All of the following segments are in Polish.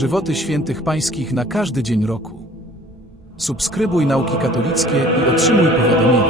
Żywoty świętych pańskich na każdy dzień roku. Subskrybuj nauki katolickie i otrzymuj powiadomienia.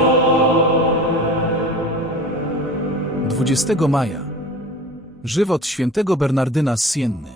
20 maja. Żywot świętego Bernardyna z Sienny.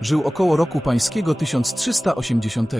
Żył około roku pańskiego 1380.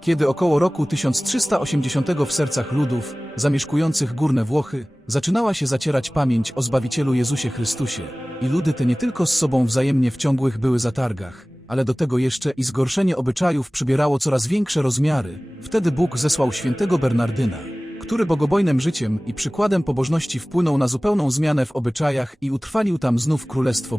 Kiedy około roku 1380 w sercach ludów, zamieszkujących górne Włochy, zaczynała się zacierać pamięć o Zbawicielu Jezusie Chrystusie, i ludy te nie tylko z sobą wzajemnie w ciągłych były zatargach, ale do tego jeszcze i zgorszenie obyczajów przybierało coraz większe rozmiary, wtedy Bóg zesłał świętego Bernardyna, który bogobojnym życiem i przykładem pobożności wpłynął na zupełną zmianę w obyczajach i utrwalił tam znów Królestwo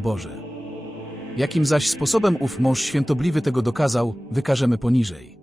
Boże. Jakim zaś sposobem ów mąż świętobliwy tego dokazał, wykażemy poniżej.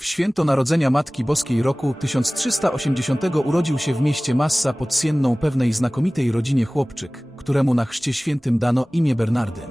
W święto Narodzenia Matki Boskiej roku 1380 urodził się w mieście Massa pod Sienną pewnej znakomitej rodzinie chłopczyk, któremu na chrzcie świętym dano imię Bernardyn.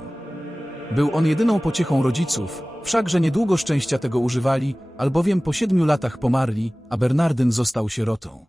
Był on jedyną pociechą rodziców, wszakże niedługo szczęścia tego używali, albowiem po siedmiu latach pomarli, a Bernardyn został sierotą.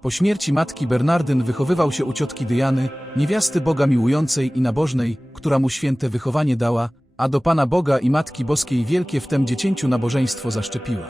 Po śmierci matki Bernardyn wychowywał się u ciotki Dyjany, niewiasty Boga miłującej i nabożnej, która mu święte wychowanie dała, a do Pana Boga i Matki Boskiej wielkie w tem dziecięciu nabożeństwo zaszczepiła.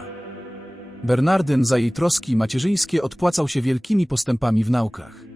Bernardyn za jej troski macierzyńskie odpłacał się wielkimi postępami w naukach.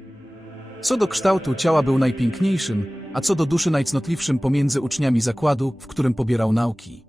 Co do kształtu ciała był najpiękniejszym, a co do duszy najcnotliwszym pomiędzy uczniami zakładu, w którym pobierał nauki.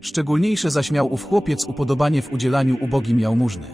Szczególniejsze zaś miał ów chłopiec upodobanie w udzielaniu ubogim jałmużny.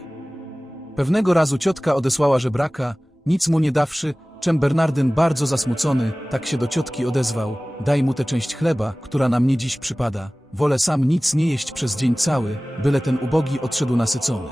Pewnego razu ciotka odesłała żebraka, nic mu nie dawszy, czem Bernardyn bardzo zasmucony, tak się do ciotki odezwał, daj mu tę część chleba, która na mnie dziś przypada, wolę sam nic nie jeść przez dzień cały, byle ten ubogi odszedł nasycony.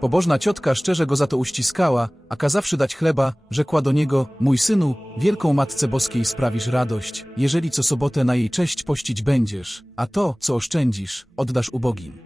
Pobożna ciotka szczerze go za to uściskała, a kazawszy dać chleba, rzekła do niego, mój synu, wielką Matce Boskiej sprawisz radość, jeżeli co sobotę na jej cześć pościć będziesz, a to, co oszczędzisz, oddasz ubogim.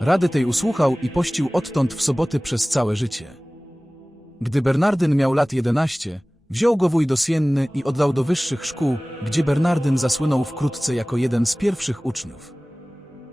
Rady tej usłuchał i pościł odtąd w soboty przez całe życie. Gdy Bernardyn miał lat 11, wziął go wuj do Sienny i oddał do wyższych szkół, gdzie Bernardyn zasłynął wkrótce jako jeden z pierwszych uczniów.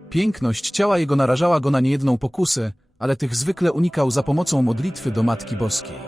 Piękność ciała jego narażała go na niejedną pokusę, ale tych zwykle unikał za pomocą modlitwy do Matki Boskiej.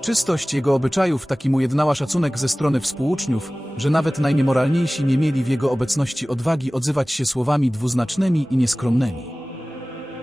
Czystość jego obyczajów taki mu jednała szacunek ze strony współuczniów, że nawet najniemoralniejsi nie mieli w jego obecności odwagi odzywać się słowami dwuznacznymi i nieskromnymi.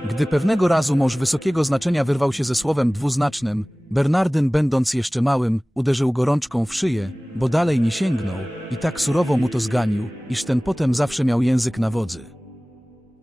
Gdy pewnego razu mąż wysokiego znaczenia wyrwał się ze słowem dwuznacznym, Bernardyn, będąc jeszcze małym, uderzył go rączką w szyję, bo dalej nie sięgnął i tak surowo mu to zganił, iż ten potem zawsze miał język na wodzy.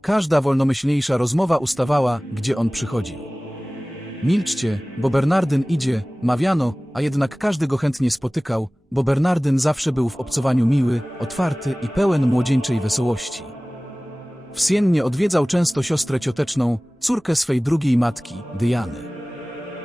Każda wolnomyślniejsza rozmowa ustawała, gdzie on przychodził. Milczcie, bo Bernardyn idzie, mawiano, a jednak każdy go chętnie spotykał, bo Bernardyn zawsze był w obcowaniu miły, otwarty i pełen młodzieńczej wesołości. W Siennie odwiedzał często siostrę cioteczną, córkę swej drugiej matki, Diany.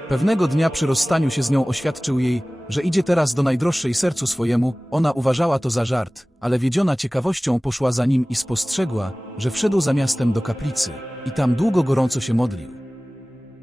Pewnego dnia przy rozstaniu się z nią oświadczył jej, że idzie teraz do najdroższej sercu swojemu, ona uważała to za żart, ale wiedziona ciekawością poszła za nim i spostrzegła, że wszedł za miastem do kaplicy i tam długo gorąco się modlił.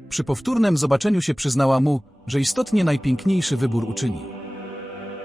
Przy powtórnym zobaczeniu się przyznała mu, że istotnie najpiękniejszy wybór uczynił.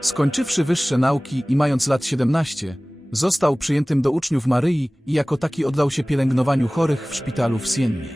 Skończywszy wyższe nauki i mając lat 17, Został przyjętym do uczniów Maryi i jako taki oddał się pielęgnowaniu chorych w szpitalu w Siennie.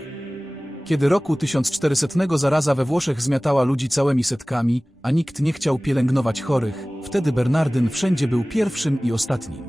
Kiedy roku 1400 zaraza we Włoszech zmiatała ludzi całymi setkami, a nikt nie chciał pielęgnować chorych, wtedy Bernardyn wszędzie był pierwszym i ostatnim.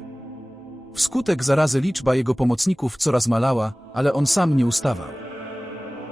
Wskutek zarazy liczba jego pomocników coraz malała, ale on sam nie ustawał.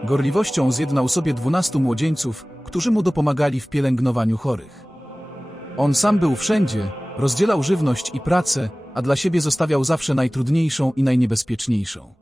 Gorliwością zjednał sobie dwunastu młodzieńców, którzy mu dopomagali w pielęgnowaniu chorych. On sam był wszędzie, rozdzielał żywność i pracę, a dla siebie zostawiał zawsze najtrudniejszą i najniebezpieczniejszą.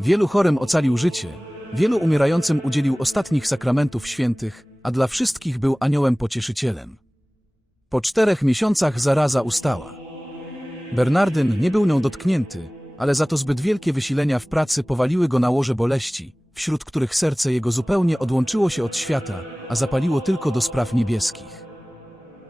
Wielu chorym ocalił życie, wielu umierającym udzielił ostatnich sakramentów świętych, a dla wszystkich był aniołem pocieszycielem. Po czterech miesiącach zaraza ustała. Bernardyn nie był nią dotknięty, ale za to zbyt wielkie wysilenia w pracy powaliły go na łoże boleści, wśród których serce jego zupełnie odłączyło się od świata, a zapaliło tylko do spraw niebieskich.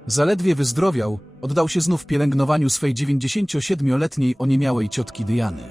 Zaledwie wyzdrowiał, oddał się znów pielęgnowaniu swej 97-letniej oniemiałej ciotki Diany.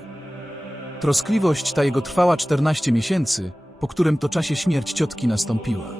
Troskliwość ta jego trwała 14 miesięcy, po którym to czasie śmierć ciotki nastąpiła.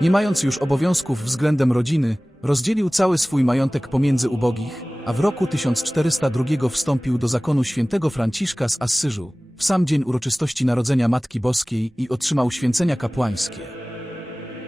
Nie mając już obowiązków względem rodziny, rozdzielił cały swój majątek pomiędzy ubogich, a w roku 1402 wstąpił do zakonu świętego Franciszka z Assyżu, w sam dzień uroczystości Narodzenia Matki Boskiej i otrzymał święcenia kapłańskie.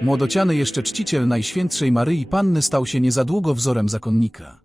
Młodociany jeszcze czciciel Najświętszej Maryi Panny stał się niezadługo wzorem zakonnika.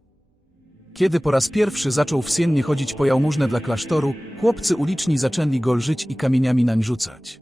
Kiedy po raz pierwszy zaczął w Siennie chodzić po jałmużnę dla klasztoru, chłopcy uliczni zaczęli go lżyć i kamieniami nań rzucać.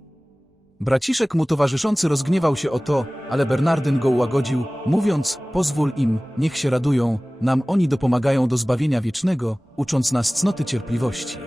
Braciszek mu towarzyszący rozgniewał się o to, ale Bernardyn go ułagodził, mówiąc, pozwól im, niech się radują, nam oni dopomagają do zbawienia wiecznego, ucząc nas cnoty cierpliwości.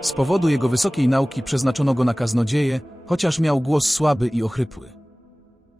Z powodu jego wysokiej nauki przeznaczono go na kaznodzieję, chociaż miał głos słaby i ochrypły.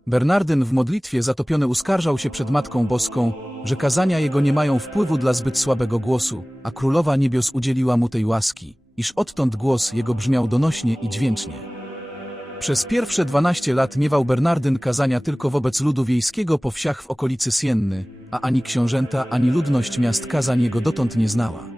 Bernardyn w modlitwie zatopiony uskarżał się przed Matką Boską, że kazania jego nie mają wpływu dla zbyt słabego głosu, a Królowa Niebios udzieliła mu tej łaski, iż odtąd głos jego brzmiał donośnie i dźwięcznie. Przez pierwsze 12 lat miewał Bernardyn kazania tylko wobec ludu wiejskiego po wsiach w okolicy Sienny, a ani książęta, ani ludność miast kazań jego dotąd nie znała.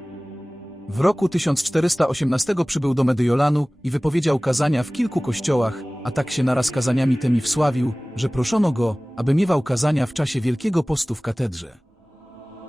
W roku 1418 przybył do Mediolanu i wypowiedział kazania w kilku kościołach, a tak się naraz kazaniami tymi wsławił, że proszono go, aby miewał kazania w czasie Wielkiego Postu w katedrze.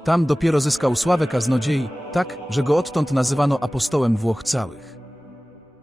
Tam dopiero zyskał sławę kaznodziei, tak, że go odtąd nazywano apostołem Włoch całych.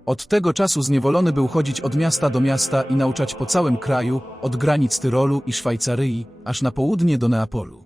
Od tego czasu zniewolony był chodzić od miasta do miasta i nauczać po całym kraju, od granic Tyrolu i Szwajcaryi, aż na południe do Neapolu.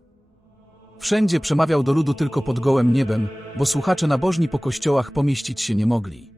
Wszędzie przemawiał do ludu tylko pod gołym niebem, bo słuchacze nabożni po kościołach pomieścić się nie mogli.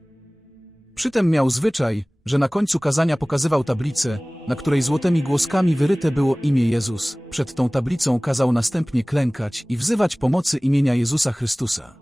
Przytem miał zwyczaj, że na końcu kazania pokazywał tablicę, na której złotymi głoskami wyryte było imię Jezus. Przed tą tablicą kazał następnie klękać i wzywać pomocy imienia Jezusa Chrystusa.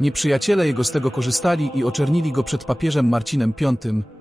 Nieprzyjaciele jego z tego korzystali i oczernili go przed papieżem Marcinem V,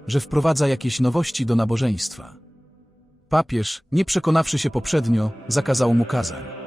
że wprowadza jakieś nowości do nabożeństwa. Papież, nie przekonawszy się poprzednio, zakazał mu kazań.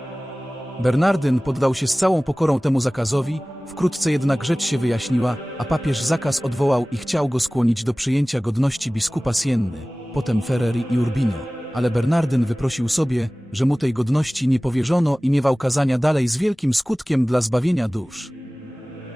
Bernardyn poddał się z całą pokorą temu zakazowi, wkrótce jednak rzecz się wyjaśniła, a papież zakaz odwołał i chciał go skłonić do przyjęcia godności biskupa Sienny, potem Ferreri i Urbino, ale Bernardyn wyprosił sobie, że mu tej godności nie powierzono i miewał kazania dalej z wielkim skutkiem dla zbawienia dusz.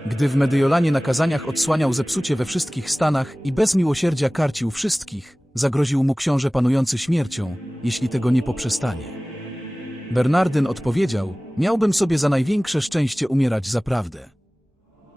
Gdy w Mediolanie na kazaniach odsłaniał zepsucie we wszystkich stanach i bez miłosierdzia karcił wszystkich, zagroził mu książę panujący śmiercią, jeśli tego nie poprzestanie. Bernardyn odpowiedział, miałbym sobie za największe szczęście umierać za prawdę.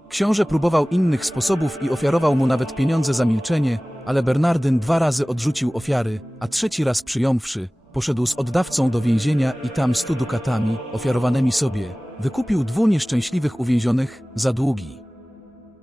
Książę próbował innych sposobów i ofiarował mu nawet pieniądze za milczenie, ale Bernardyn dwa razy odrzucił ofiary, a trzeci raz przyjąwszy, poszedł z oddawcą do więzienia i tam stu dukatami, ofiarowanymi sobie, wykupił dwu nieszczęśliwych uwięzionych za długi.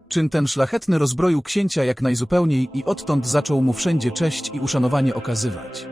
Czyn ten szlachetny rozbroił księcia jak najzupełniej i odtąd zaczął mu wszędzie cześć i uszanowanie okazywać.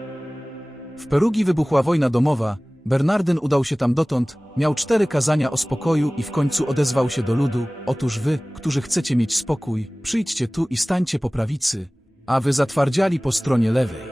W Perugi wybuchła wojna domowa, Bernardyn udał się tam dotąd, miał cztery kazania o spokoju i w końcu odezwał się do ludu, otóż wy, którzy chcecie mieć spokój, przyjdźcie tu i stańcie po prawicy, a wy zatwardziali po stronie lewej.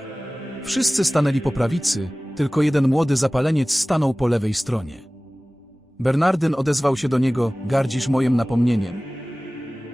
Wszyscy stanęli po prawicy, tylko jeden młody zapaleniec stanął po lewej stronie. Bernardyn odezwał się do niego, gardzisz moim napomnieniem.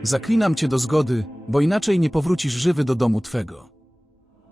Zaklinam cię do zgody, bo inaczej nie powrócisz żywy do domu twego.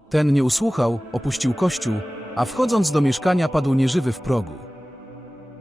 Ten nie usłuchał, opuścił kościół, a wchodząc do mieszkania padł nieżywy w progu.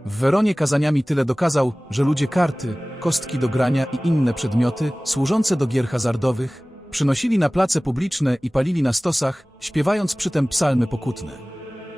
W Weronie kazaniami tyle dokazał, że ludzie karty, kostki do grania i inne przedmioty, służące do gier hazardowych, przynosili na place publiczne i palili na stosach, śpiewając przytem psalmy pokutne.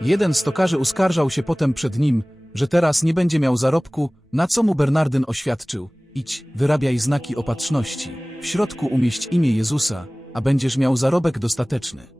Jeden z tokarzy uskarżał się potem przed nim, że teraz nie będzie miał zarobku, na co mu Bernardyn oświadczył. Idź, wyrabiaj znaki opatrzności, w środku umieść imię Jezusa, a będziesz miał zarobek dostateczny.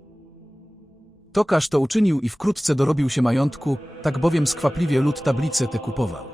Tokarz to uczynił i wkrótce dorobił się majątku, tak bowiem skwapliwie lud tablice te kupował.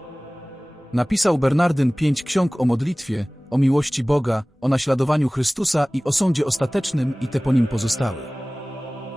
Napisał Bernardyn pięć ksiąg o modlitwie, o miłości Boga, o naśladowaniu Chrystusa i o sądzie ostatecznym i te po nim pozostałe.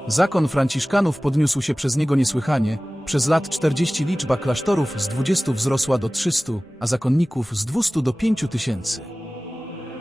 Zakon franciszkanów podniósł się przez niego niesłychanie, przez lat 40 liczba klasztorów z 20 wzrosła do 300, a zakonników z 200 do 5 tysięcy.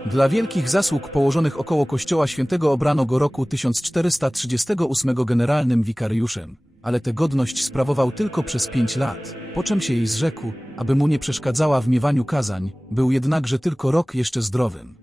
Dla wielkich zasług położonych około kościoła świętego obrano go roku 1438 generalnym wikariuszem, ale tę godność sprawował tylko przez pięć lat, po czym się jej zrzekł, aby mu nie przeszkadzała w miewaniu kazań, był jednakże tylko rok jeszcze zdrowym.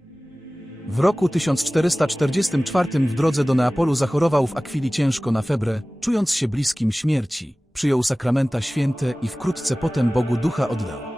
W roku 1444 w drodze do Neapolu zachorował w akwili ciężko na febrę, czując się bliskim śmierci, przyjął sakramenta święte i wkrótce potem Bogu ducha oddał.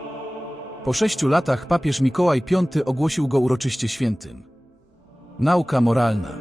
Po sześciu latach papież Mikołaj V ogłosił go uroczyście świętym. Nauka moralna.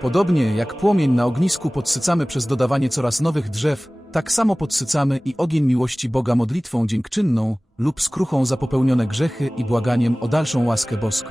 Podobnie jak płomień na ognisku podsycamy przez dodawanie coraz nowych drzew, tak samo podsycamy i ogień miłości Boga modlitwą dziękczynną lub skruchą za popełnione grzechy i błaganiem o dalszą łaskę boską.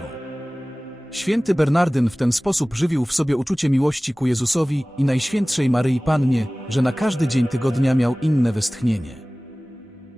Święty Bernardyn w ten sposób żywił w sobie uczucie miłości ku Jezusowi i Najświętszej Maryi Pannie, że na każdy dzień tygodnia miał inne westchnienie.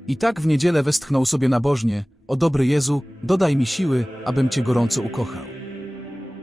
I tak w niedzielę westchnął sobie nabożnie, o dobry Jezu, dodaj mi siły, abym Cię gorąco ukochał.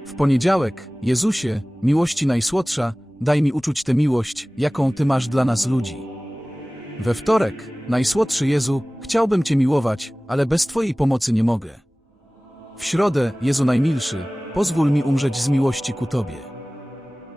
W poniedziałek, Jezusie, miłości najsłodsza, daj mi uczuć tę miłość, jaką Ty masz dla nas ludzi. We wtorek, najsłodszy Jezu, chciałbym Cię miłować, ale bez Twojej pomocy nie mogę. W środę, Jezu najmilszy, pozwól mi umrzeć z miłości ku Tobie.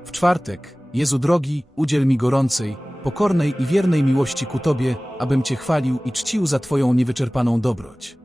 W czwartek, Jezu drogi, udziel mi gorącej, pokornej i wiernej miłości ku Tobie, abym Cię chwalił i czcił za Twoją niewyczerpaną dobroć.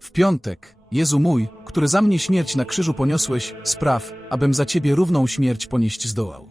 W piątek, Jezu mój, który za mnie śmierć na krzyżu poniosłeś, spraw, abym za Ciebie równą śmierć ponieść zdołał.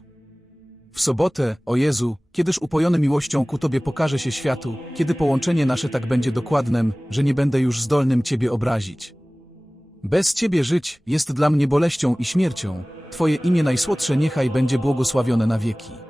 W sobotę, o Jezu, kiedyż upojony miłością ku Tobie pokaże się światu, kiedy połączenie nasze tak będzie dokładnem, że nie będę już zdolnym Ciebie obrazić. Bez Ciebie żyć jest dla mnie boleścią i śmiercią, Twoje imię najsłodsze niechaj będzie błogosławione na wieki.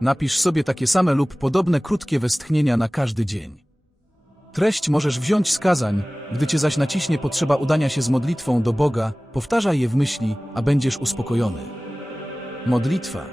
Napisz sobie takie same lub podobne krótkie westchnienia na każdy dzień. Treść możesz wziąć z kazań, gdy cię zaś naciśnie potrzeba udania się z modlitwą do Boga, powtarzaj je w myśli, a będziesz uspokojony. Modlitwa.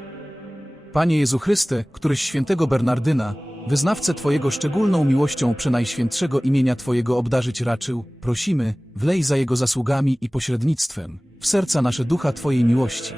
Panie Jezu Chryste, któryś świętego Bernardyna, wyznawcę Twojego szczególną miłością przenajświętszego imienia Twojego obdarzyć raczył, prosimy, wlej za jego zasługami i pośrednictwem, w serca nasze ducha Twojej miłości.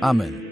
Amen.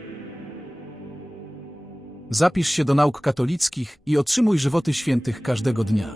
Zapisz się do nauk katolickich i otrzymuj żywoty świętych każdego dnia.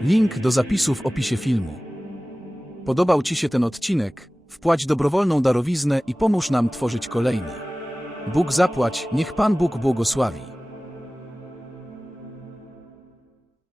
Link do zapisu w opisie filmu. Podobał Ci się ten odcinek? Wpłać dobrowolną darowiznę i pomóż nam tworzyć kolejne. Bóg zapłać, niech Pan Bóg błogosławi.